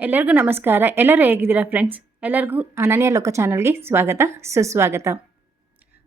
ಎಲ್ಲರಿಗೂ ನಮಸ್ಕಾರ. ಎಲ್ಲರೂ ಹೇಗಿದ್ದೀರಾ ಫ್ರೆಂಡ್ಸ್ ಎಲ್ಲರಿಗೂ ಅನನ್ಯ ಲೋಕ ಚಾನಲ್ಗೆ ಸ್ವಾಗತ. ಸುಸ್ವಾಗತ.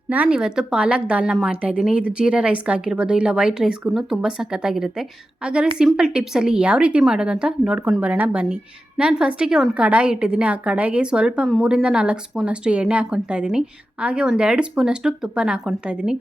ನಾನಿವತ್ತು ಪಾಲಕ್ ದಾಲ್ನ ಮಾಡ್ತಾಯಿದ್ದೀನಿ ಇದು ಜೀರಾ ರೈಸ್ಗೆ ಆಗಿರ್ಬೋದು, ಇಲ್ಲ ವೈಟ್ ರೈಸ್ಗೂ ತುಂಬ ಸಖತ್ತಾಗಿರುತ್ತೆ. ಹಾಗಾದರೆ ಸಿಂಪಲ್ ಟಿಪ್ಸಲ್ಲಿ ಯಾವ ರೀತಿ ಮಾಡೋದು ಅಂತ ನೋಡ್ಕೊಂಡು ಬರೋಣ. ಬನ್ನಿ. ನಾನು ಫಸ್ಟಿಗೆ ಒಂದು ಕಡಾಯಿ ಇಟ್ಟಿದ್ದೀನಿ. ಆ ಕಡಾಯಿಗೆ ಸ್ವಲ್ಪ ಮೂರಿಂದ ನಾಲ್ಕು ಸ್ಪೂನಷ್ಟು ಎಣ್ಣೆ ಹಾಕ್ಕೊತಾ ಇದ್ದೀನಿ. ಹಾಗೆ ಒಂದೆರಡು ಸ್ಪೂನಷ್ಟು ತುಪ್ಪನ ಹಾಕ್ಕೊತಾ ಇದ್ದೀನಿ.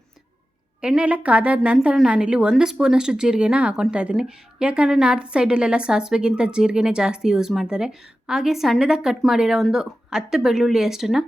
ಎಣ್ಣೆ ಎಲ್ಲ ಕಾದಾದ ನಂತರ ನಾನಿಲ್ಲಿ ಒಂದು ಸ್ಪೂನಷ್ಟು ಜೀರಿಗೆನ ಹಾಕೊತಾ ಇದ್ದೀನಿ. ಯಾಕಂದರೆ ನಾರ್ತ್ ಸೈಡಲ್ಲೆಲ್ಲ ಸಾಸಿವೆಗಿಂತ ಜೀರಿಗೆನೇ ಜಾಸ್ತಿ ಯೂಸ್ ಮಾಡ್ತಾರೆ. ಹಾಗೆ ಸಣ್ಣದಾಗಿ ಕಟ್ ಮಾಡಿರೋ ಒಂದು ಹತ್ತು ಬೆಳ್ಳುಳ್ಳಿ ಅಷ್ಟನ್ನು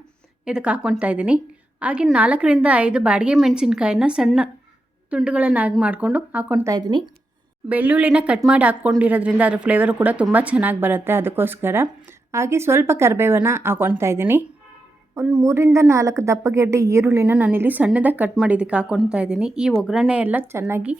ಇದಕ್ಕೆ ಹಾಕ್ಕೊತಾ ಇದ್ದೀನಿ. ಹಾಗೆ ನಾಲ್ಕರಿಂದ ಐದು ಬಾಡಿಗೆ ಮೆಣಸಿನ್ಕಾಯಿನ ಸಣ್ಣ ತುಂಡುಗಳನ್ನಾಗಿ ಮಾಡಿಕೊಂಡು ಹಾಕ್ಕೊತಾ ಇದ್ದೀನಿ. ಬೆಳ್ಳುಳ್ಳಿನ ಕಟ್ ಮಾಡಿ ಹಾಕ್ಕೊಂಡಿರೋದ್ರಿಂದ ಅದ್ರ ಫ್ಲೇವರು ಕೂಡ ತುಂಬ ಚೆನ್ನಾಗಿ ಬರುತ್ತೆ ಅದಕ್ಕೋಸ್ಕರ. ಹಾಗೆ ಸ್ವಲ್ಪ ಕರಿಬೇವನ್ನು ಹಾಕ್ಕೊತಾ ಇದ್ದೀನಿ. ಒಂದು ಮೂರಿಂದ ನಾಲ್ಕು ದಪ್ಪಗೆಡ್ಡೆ ಈರುಳ್ಳಿನ ನಾನಿಲ್ಲಿ ಸಣ್ಣದಾಗಿ ಕಟ್ ಮಾಡಿ ಇದಕ್ಕೆ ಹಾಕ್ಕೊತಾ ಇದ್ದೀನಿ. ಈ ಒಗ್ಗರಣೆ ಎಲ್ಲ ಚೆನ್ನಾಗಿ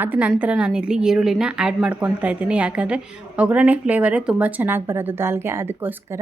ಆದ ನಂತರ ನಾನಿಲ್ಲಿ ಈರುಳ್ಳಿನ ಆ್ಯಡ್ ಮಾಡ್ಕೊತಾ ಇದ್ದೀನಿ. ಯಾಕಂದರೆ ಒಗ್ಗರಣೆ ಫ್ಲೇವರೇ ತುಂಬ ಚೆನ್ನಾಗಿ ಬರೋದು ದಾಲ್ಗೆ ಅದಕ್ಕೋಸ್ಕರ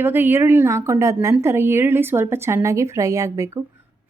ಇವಾಗ ಈರುಳ್ಳಿನ ಹಾಕ್ಕೊಂಡಾದ ನಂತರ ಈರುಳ್ಳಿ ಸ್ವಲ್ಪ ಚೆನ್ನಾಗಿ ಫ್ರೈ ಆಗಬೇಕು.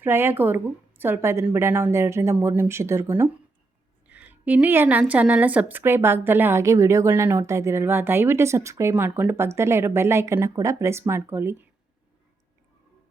ಫ್ರೈ ಆಗೋವರೆಗೂ ಸ್ವಲ್ಪ ಇದನ್ನು ಬಿಡೋಣ ಒಂದೆರಡರಿಂದ ಮೂರು ನಿಮಿಷದವರೆಗೂ ಇನ್ನೂ ಯಾರು ನನ್ನ ಚಾನಲ್ನ ಸಬ್ಸ್ಕ್ರೈಬ್ ಆಗ್ದಲ್ಲೇ ಹಾಗೆ ವೀಡಿಯೋಗಳನ್ನ ನೋಡ್ತಾ ಇದ್ದೀರಲ್ವ, ದಯವಿಟ್ಟು ಸಬ್ಸ್ಕ್ರೈಬ್ ಮಾಡಿಕೊಂಡು ಪಕ್ಕದಲ್ಲೇ ಇರೋ ಬೆಲ್ ಐಕನ್ನ ಕೂಡ ಪ್ರೆಸ್ ಮಾಡ್ಕೊಳ್ಳಿ.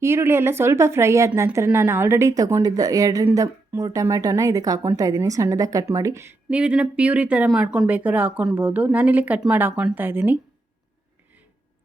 ಈರುಳ್ಳಿ ಎಲ್ಲ ಸ್ವಲ್ಪ ಫ್ರೈ ಆದ ನಂತರ ನಾನು ಆಲ್ರೆಡಿ ತೊಗೊಂಡಿದ್ದ ಎರಡರಿಂದ ಮೂರು ಟೊಮೆಟೊನ ಇದಕ್ಕೆ ಹಾಕ್ಕೊತಾ ಇದ್ದೀನಿ. ಸಣ್ಣದಾಗಿ ಕಟ್ ಮಾಡಿ. ನೀವು ಇದನ್ನು ಪ್ಯೂರಿ ಥರ ಮಾಡ್ಕೊಂಡು ಬೇಕಾದ್ರೂ ಹಾಕ್ಕೊಳ್ಬೋದು ನಾನಿಲ್ಲಿ ಕಟ್ ಮಾಡಿ ಹಾಕ್ಕೊತಾ ಇದ್ದೀನಿ.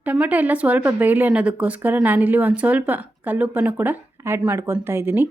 ಟೊಮೆಟೊ ಎಲ್ಲ ಸ್ವಲ್ಪ ಬೇಯಲಿ ಅನ್ನೋದಕ್ಕೋಸ್ಕರ ನಾನಿಲ್ಲಿ ಒಂದು ಸ್ವಲ್ಪ ಕಲ್ಲುಪ್ಪನ್ನು ಕೂಡ ಆ್ಯಡ್ ಮಾಡ್ಕೊತಾ ಇದ್ದೀನಿ.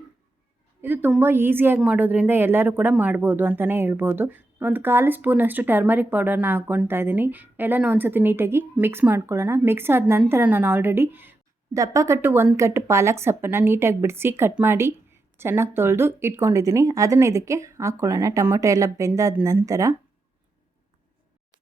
ಇದು ತುಂಬ ಈಸಿಯಾಗಿ ಮಾಡೋದ್ರಿಂದ ಎಲ್ಲರೂ ಕೂಡ ಮಾಡ್ಬೋದು ಅಂತಲೇ ಹೇಳ್ಬೋದು. ಒಂದು ಕಾಲು ಸ್ಪೂನಷ್ಟು ಟರ್ಮರಿಕ್ ಪೌಡರ್ನ ಹಾಕ್ಕೊತಾ ಇದ್ದೀನಿ. ಎಲ್ಲನೂ ಒಂದು ಸತಿ ನೀಟಾಗಿ ಮಿಕ್ಸ್ ಮಾಡ್ಕೊಳ್ಳೋಣ. ಮಿಕ್ಸ್ ಆದ ನಂತರ ನಾನು ಆಲ್ರೆಡಿ ದಪ್ಪ ಕಟ್ಟು ಒಂದು ಕಟ್ಟು ಪಾಲಕ್ ಸೊಪ್ಪನ್ನು ನೀಟಾಗಿ ಬಿಡಿಸಿ ಕಟ್ ಮಾಡಿ ಚೆನ್ನಾಗಿ ತೊಳೆದು ಇಟ್ಕೊಂಡಿದ್ದೀನಿ. ಅದನ್ನು ಇದಕ್ಕೆ ಹಾಕ್ಕೊಳ್ಳೋಣ ಟೊಮೊಟೊ ಎಲ್ಲ ಬೆಂದಾದ ನಂತರ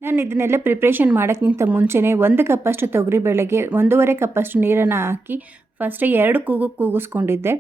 ನಾನು ಇದನ್ನೆಲ್ಲ ಪ್ರಿಪ್ರೇಷನ್ ಮಾಡೋಕ್ಕಿಂತ ಮುಂಚೆನೇ ಒಂದು ಕಪ್ಪಷ್ಟು ತೊಗರಿಬೇಳೆಗೆ ಒಂದೂವರೆ ಕಪ್ಪಷ್ಟು ನೀರನ್ನು ಹಾಕಿ ಫಸ್ಟೇ ಎರಡು ಕೂಗು ಕೂಗಿಸ್ಕೊಂಡಿದ್ದೆ.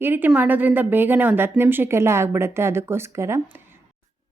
ಈ ರೀತಿ ಮಾಡೋದ್ರಿಂದ ಬೇಗನೆ ಒಂದು ಹತ್ತು ನಿಮಿಷಕ್ಕೆಲ್ಲ ಆಗಿಬಿಡುತ್ತೆ. ಅದಕ್ಕೋಸ್ಕರ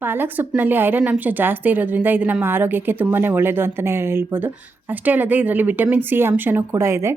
ಪಾಲಕ್ ಸೊಪ್ಪಿನಲ್ಲಿ ಐರನ್ ಅಂಶ ಜಾಸ್ತಿ ಇರೋದ್ರಿಂದ ಇದು ನಮ್ಮ ಆರೋಗ್ಯಕ್ಕೆ ತುಂಬಾ ಒಳ್ಳೆಯದು ಅಂತಲೇ ಹೇಳ್ಬೋದು. ಅಷ್ಟೇ ಅಲ್ಲದೆ ಇದರಲ್ಲಿ ವಿಟಮಿನ್ ಸಿ ಅಂಶನೂ ಕೂಡ ಇದೆ.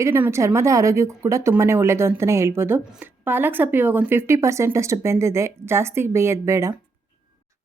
ಇದು ನಮ್ಮ ಚರ್ಮದ ಆರೋಗ್ಯಕ್ಕೂ ಕೂಡ ತುಂಬಾ ಒಳ್ಳೆಯದು ಅಂತಲೇ ಹೇಳ್ಬೋದು. ಪಾಲಕ್ ಸೊಪ್ಪು ಇವಾಗ ಒಂದು ಫಿಫ್ಟಿ ಪರ್ಸೆಂಟ್ ಅಷ್ಟು ಬೆಂದಿದೆ. ಜಾಸ್ತಿ ಬೇಯೋದು ಬೇಡ.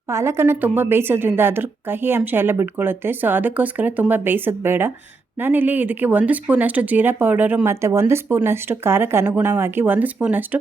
ಪಾಲಕನ್ನು ತುಂಬ ಬೇಯಿಸೋದ್ರಿಂದ ಅದ್ರ ಕಹಿ ಅಂಶ ಎಲ್ಲ ಬಿಟ್ಕೊಳ್ಳುತ್ತೆ. ಸೊ ಅದಕ್ಕೋಸ್ಕರ ತುಂಬ ಬೇಯಿಸೋದು ಬೇಡ. ನಾನಿಲ್ಲಿ ಇದಕ್ಕೆ ಒಂದು ಸ್ಪೂನಷ್ಟು ಜೀರಾ ಪೌಡರು ಮತ್ತು ಒಂದು ಸ್ಪೂನಷ್ಟು ಖಾರಕ್ಕೆ ಅನುಗುಣವಾಗಿ ಒಂದು ಸ್ಪೂನಷ್ಟು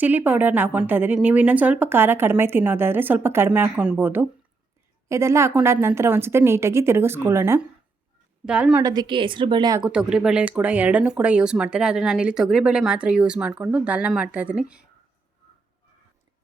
ಚಿಲ್ಲಿ ಪೌಡರ್ನ ಹಾಕ್ಕೊತಾ ಇದ್ದೀನಿ ನೀವು ಇನ್ನೊಂದು ಸ್ವಲ್ಪ ಖಾರ ಕಡಿಮೆ ತಿನ್ನೋದಾದರೆ ಸ್ವಲ್ಪ ಕಡಿಮೆ ಹಾಕ್ಕೊಳ್ಬೋದು ಇದೆಲ್ಲ ಹಾಕೊಂಡಾದ ನಂತರ ಒಂದು ಸತಿ ನೀಟಾಗಿ ತಿರುಗಿಸ್ಕೊಳ್ಳೋಣ. ದಾಲ್ ಮಾಡೋದಕ್ಕೆ ಹೆಸರುಬೇಳೆ ಹಾಗೂ ತೊಗರಿಬೇಳೆ ಕೂಡ ಎರಡನ್ನೂ ಕೂಡ ಯೂಸ್ ಮಾಡ್ತಾರೆ. ಆದರೆ ನಾನಿಲ್ಲಿ ತೊಗರಿಬೇಳೆ ಮಾತ್ರ ಯೂಸ್ ಮಾಡಿಕೊಂಡು ದಾಲ್ನ ಮಾಡ್ತಾಯಿದ್ದೀನಿ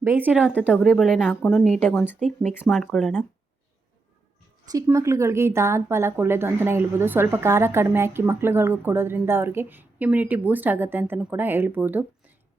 ಬೇಯಿಸಿರೋ ಅಂಥ ತೊಗರಿಬೇಳೆನ ಹಾಕ್ಕೊಂಡು ನೀಟಾಗಿ ಒಂದು ಸತಿ ಮಿಕ್ಸ್ ಮಾಡ್ಕೊಳ್ಳೋಣ. ಚಿಕ್ಕ ಮಕ್ಳುಗಳಿಗೆ ಈ ದಾಲ್ ಪಾಲಕ್ ಒಳ್ಳೆಯದು ಅಂತಲೇ ಹೇಳ್ಬೋದು. ಸ್ವಲ್ಪ ಖಾರ ಕಡಿಮೆ ಹಾಕಿ ಮಕ್ಳುಗಳಿಗೂ ಕೊಡೋದ್ರಿಂದ ಅವ್ರಿಗೆ ಇಮ್ಯುನಿಟಿ ಬೂಸ್ಟ್ ಆಗುತ್ತೆ ಅಂತಲೂ ಕೂಡ ಹೇಳ್ಬೋದು.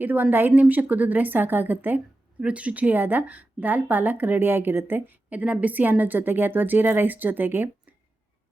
ಇದು ಒಂದು ಐದು ನಿಮಿಷ ಕುದಿದ್ರೆ ಸಾಕಾಗುತ್ತೆ. ರುಚಿ ರುಚಿಯಾದ ದಾಲ್ ಪಾಲಕ್ ರೆಡಿಯಾಗಿರುತ್ತೆ ಇದನ್ನು ಬಿಸಿ ಅನ್ನದ ಜೊತೆಗೆ ಅಥವಾ ಜೀರಾ ರೈಸ್ ಜೊತೆಗೆ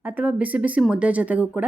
ಅಥವಾ ಬಿಸಿ ಬಿಸಿ ಮುದ್ದೆ ಜೊತೆಗೂ ಕೂಡ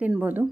ತಿನ್ಬೋದು.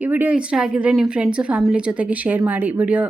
ಈ ವಿಡಿಯೋ ಇಷ್ಟ ಆಗಿದ್ದರೆ ನಿಮ್ಮ ಫ್ರೆಂಡ್ಸು ಫ್ಯಾಮಿಲಿ ಜೊತೆಗೆ ಶೇರ್ ಮಾಡಿ. ವಿಡಿಯೋ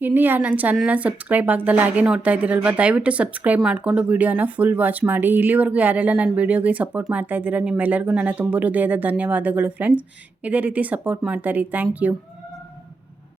ಇನ್ನೂ ಯಾರು ನನ್ನ ಚಾನಲ್ನ ಸಬ್ಸ್ಕ್ರೈಬ್ ಆಗ್ದಲ್ಲ ಹಾಗೆ ನೋಡ್ತಾ ಇದ್ದೀರಲ್ವ, ದಯವಿಟ್ಟು ಸಬ್ಸ್ಕ್ರೈಬ್ ಮಾಡಿಕೊಂಡು ವಿಡಿಯೋನ ಫುಲ್ ವಾಚ್ ಮಾಡಿ. ಇಲ್ಲಿವರೆಗೂ ಯಾರೆಲ್ಲ ನನ್ನ ವಿಡಿಯೋಗೆ ಸಪೋರ್ಟ್ ಮಾಡ್ತಾ ಇದ್ದೀರಾ, ನಿಮ್ಮೆಲ್ಲರಿಗೂ ನನ್ನ ತುಂಬ ಹೃದಯದ ಧನ್ಯವಾದಗಳು ಫ್ರೆಂಡ್ಸ್ ಇದೇ ರೀತಿ ಸಪೋರ್ಟ್ ಮಾಡ್ತಾರೆ ಥ್ಯಾಂಕ್ ಯು